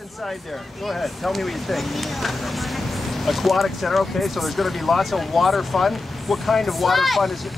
What's inside there? Go ahead. Tell me what you think. Aquatic center. Okay, so there's going to be lots of water fun. What kind of water fun is it?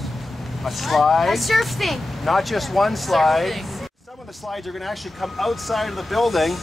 A slide. A surf thing. Not just one slide. Some of the slides are going to actually come outside of the building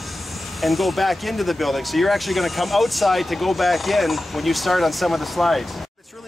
and go back into the building. So you're actually going to come outside to go back in when you start on some of the slides.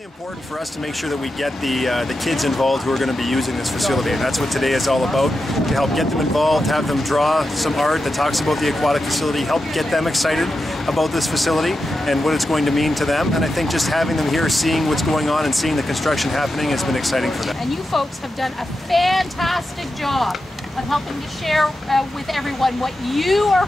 Really important for us to make sure that we get the uh, the kids involved who are going to be using this facility, and that's what today is all about. To help get them involved, have them draw some art that talks about the aquatic facility, help get them excited about this facility and what it's going to mean to them. And I think just having them here, seeing what's going on, and seeing the construction happening has been exciting for them. And you folks have done a fantastic job of helping to share uh, with everyone what you are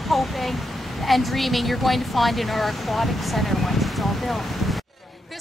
hoping and dreaming you're going to find in our aquatic center once it's all built.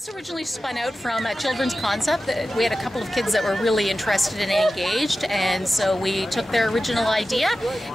This originally spun out from a children's concept. We had a couple of kids that were really interested and engaged, and so we took their original idea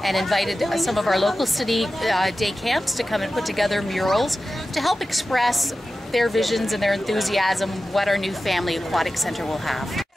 and invited uh, some of our local city uh, day camps to come and put together murals to help express their visions and their enthusiasm what our new family aquatic center will have.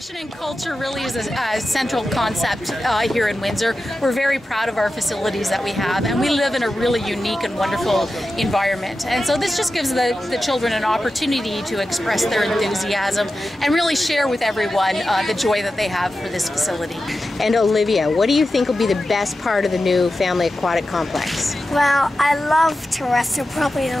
Recreation and culture really is a, a central concept uh, here in Windsor. We're very proud of our facilities that we have, and we live in a really unique and wonderful environment. And so this just gives the, the children an opportunity to express their enthusiasm and really share with everyone uh, the joy that they have for this facility. And Olivia, what do you think will be the best part of the new family aquatic complex? Well, I love to wrestle, probably the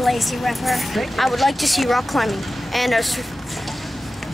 lazy river. I would like to see rock climbing and a sur-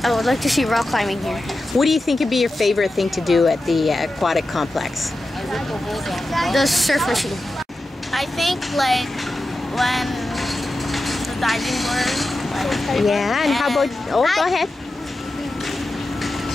I would like to see rock climbing here. What do you think would be your favorite thing to do at the uh, aquatic complex? The surf machine. I think like when the diving board, like, Yeah, and how about, oh, go ahead.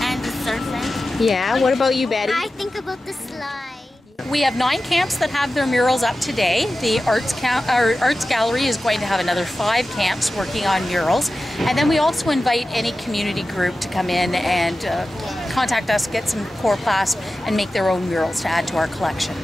and the surfing. Yeah, what about you, Betty? I think about the slide. We have nine camps that have their murals up today. The arts our arts gallery is going to have another five camps working on murals, and then we also invite any community group to come in and uh, contact us, get some Coroplast, and make their own murals to add to our collection.